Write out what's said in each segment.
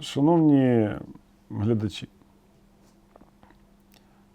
Шановні глядачі,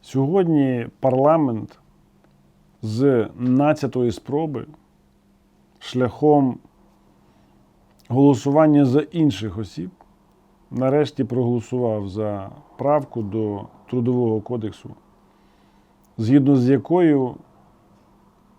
сьогодні парламент з 12-ї спроби шляхом голосування за інших осіб нарешті проголосував за правку до Трудового кодексу, згідно з якою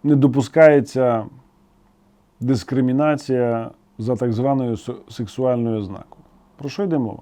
не допускається дискримінація за так званою сексуальною ознакою. Про що йде мова?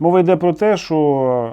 Мова йде про те, що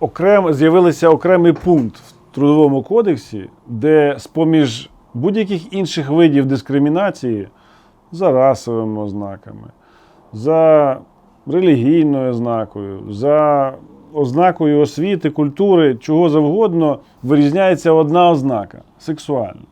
окрем, з'явився окремий пункт в Трудовому кодексі, де з-поміж будь-яких інших видів дискримінації за расовими ознаками, за релігійною ознакою, за ознакою освіти, культури, чого завгодно, вирізняється одна ознака сексуальна.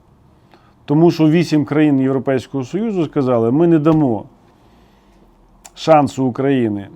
Тому що вісім країн Європейського Союзу сказали, ми не дамо шансу України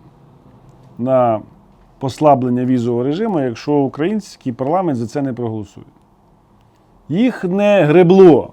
на послаблення візового режиму, якщо український парламент за це не проголосує. Їх не гребло,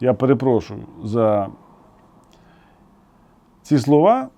я перепрошую за ці слова,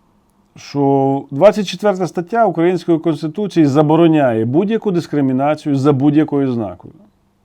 що 24 стаття Української Конституції забороняє будь-яку дискримінацію за будь-якою ознакою,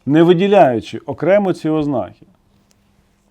не виділяючи окремо ці ознаки.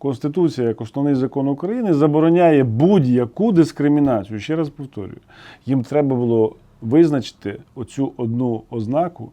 Конституція, як основний закон України, забороняє будь-яку дискримінацію. Ще раз повторюю, їм треба було визначити оцю одну ознаку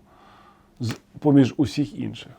поміж усіх інших.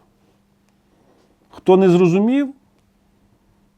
Хто не зрозумів,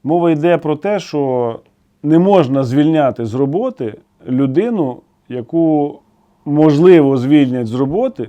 мова йде про те, що не можна звільняти з роботи людину, яку можливо звільнять з роботи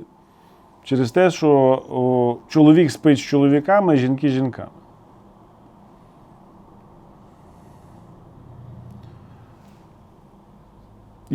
через те, що чоловік спить з чоловіками, жінки з жінками.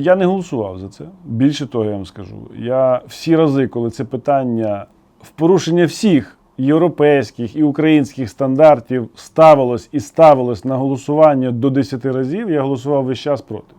Я не голосував за це. Більше того, я вам скажу. Я всі рази, коли це питання в порушення всіх європейських і українських стандартів ставилось і ставилось на голосування до 10 разів, я голосував весь час проти.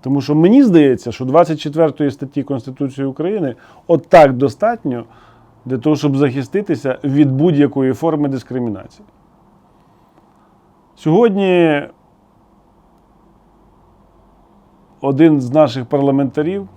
Тому що мені здається, що 24 статті Конституції України от достатньо для того, щоб захиститися від будь-якої форми дискримінації. Сьогодні один з наших парламентарів,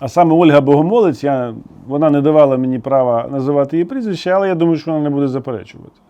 а саме Ольга Богомолець, я, вона не давала мені права називати її прізвище, але я думаю, що вона не буде заперечувати.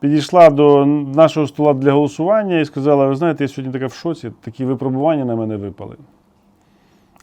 Підійшла до нашого стола для голосування і сказала: ви знаєте, я сьогодні така в шоці, такі випробування на мене випали.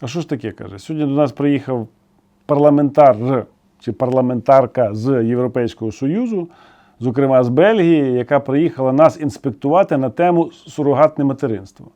А що ж таке каже? Сьогодні до нас приїхав парламентар чи парламентарка з Європейського Союзу, зокрема з Бельгії, яка приїхала нас інспектувати на тему сурогатне материнство.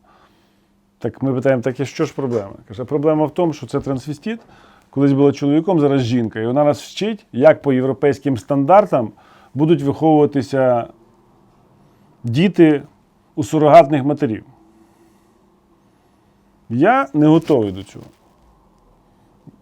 Так ми питаємо, так що ж проблема? Каже, проблема в тому, що це трансвестит, колись була чоловіком, зараз жінка. І вона нас вчить, як по європейським стандартам будуть виховуватися діти у сурогатних матерів. Я не готовий до цього.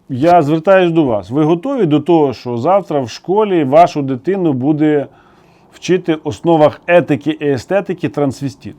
Я звертаюсь до вас. Ви готові до того, що завтра в школі вашу дитину буде вчити основах етики і естетики трансвестит?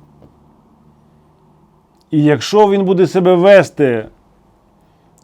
І якщо він буде себе вести,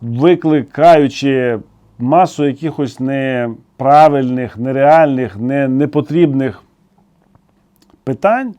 викликаючи масу якихось неправильних, нереальних, не, непотрібних питань,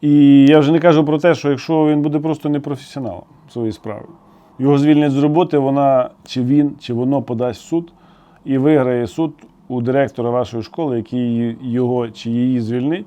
і я вже не кажу про те, що якщо він буде просто непрофесіоналом своєї справи, його звільнять з роботи, вона чи він, чи воно подасть в суд і виграє суд у директора вашої школи, який його чи її звільнить,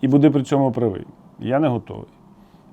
і буде при цьому правий. Я не готовий.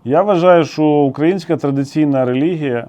Я вважаю, що українська традиційна релігія,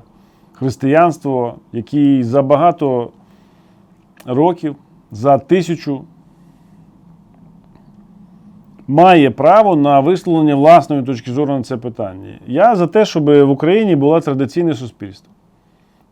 християнство, який за багато років, за тисячу, має право на висловлення власної точки зору на це питання. Я за те, щоб в Україні було традиційне суспільство.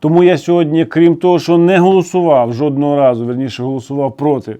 Тому я сьогодні, крім того, що не голосував жодного разу, верніше голосував проти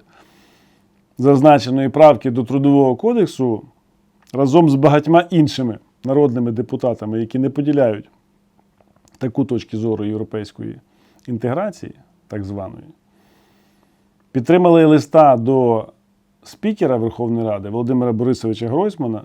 зазначеної правки до Трудового кодексу разом з багатьма іншими народними депутатами, які не поділяють таку точки зору європейської інтеграції, так званої, підтримали листа до спікера Верховної Ради Володимира Борисовича Гройсмана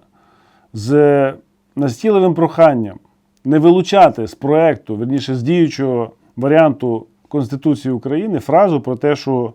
з настійливим проханням не вилучати з проекту, верніше з діючого варіанту Конституції України фразу про те, що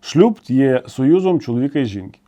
шлюб є союзом чоловіка і жінки.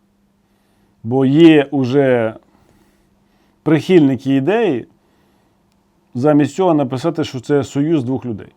Бо є уже прихильники ідеї, замість цього написати, що це союз двох людей.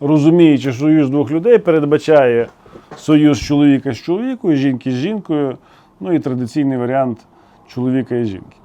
Розуміючи, що союз двох людей передбачає союз чоловіка з чоловікою, жінки з жінкою, ну і традиційний варіант чоловіка і жінки.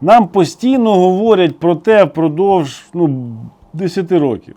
Нам постійно говорять про те впродовж ну, 10 років.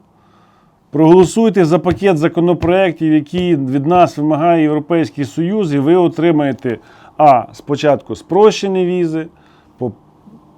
Проголосуйте за пакет законопроєктів, які від нас вимагає Європейський Союз, і ви отримаєте А. Спочатку спрощені візи,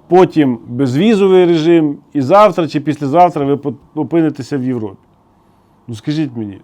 потім безвізовий режим, і завтра чи післязавтра ви опинитеся в Європі. Ну скажіть мені,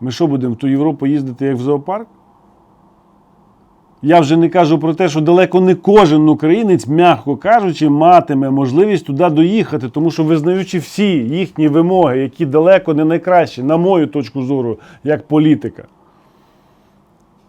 ми що будемо в ту Європу їздити як в зоопарк? Я вже не кажу про те, що далеко не кожен українець, м'яко кажучи, матиме можливість туди доїхати, тому що визнаючи всі їхні вимоги, які далеко не найкращі, на мою точку зору, як політика,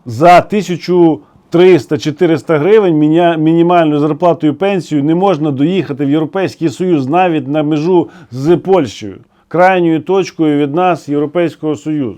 за 1300-400 гривень міня- мінімальною зарплатою пенсію не можна доїхати в Європейський Союз навіть на межу з Польщею, крайньою точкою від нас Європейського Союзу.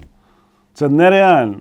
Це нереально.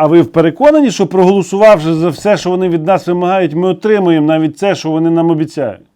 А ви переконані, що проголосувавши за все, що вони від нас вимагають, ми отримуємо навіть це, що вони нам обіцяють?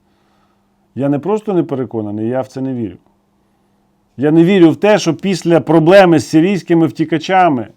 Я не просто не переконаний, я в це не вірю. Я не вірю в те, що після проблеми з сирійськими втікачами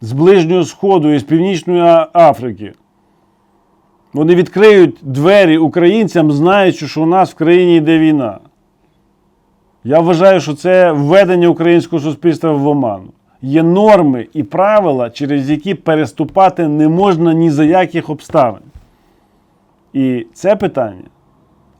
з Ближнього Сходу і з Північної Африки вони відкриють двері українцям, знаючи, що у нас в країні йде війна. Я вважаю, що це введення українського суспільства в оману. Є норми і правила, через які переступати не можна ні за яких обставин. І це питання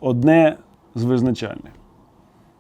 одне з визначальних.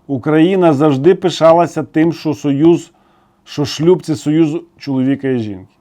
Україна завжди пишалася тим, що союз, що шлюб це союз чоловіка і жінки.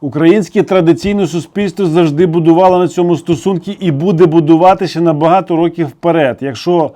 Українське традиційне суспільство завжди будувало на цьому стосунки і буде будувати ще на багато років вперед. Якщо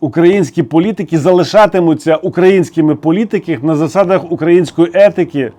українські політики залишатимуться українськими політиками на засадах української етики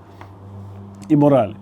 і моралі.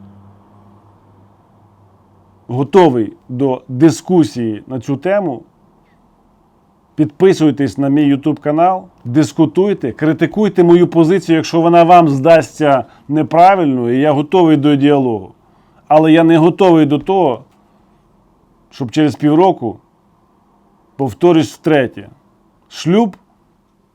Готовий до дискусії на цю тему. Підписуйтесь на мій YouTube канал, дискутуйте, критикуйте мою позицію, якщо вона вам здасться неправильною, і я готовий до діалогу. Але я не готовий до того, щоб через півроку, повторюсь втретє, шлюб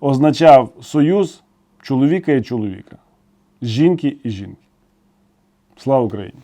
означав союз чоловіка і чоловіка, жінки і жінки. Слава Україні!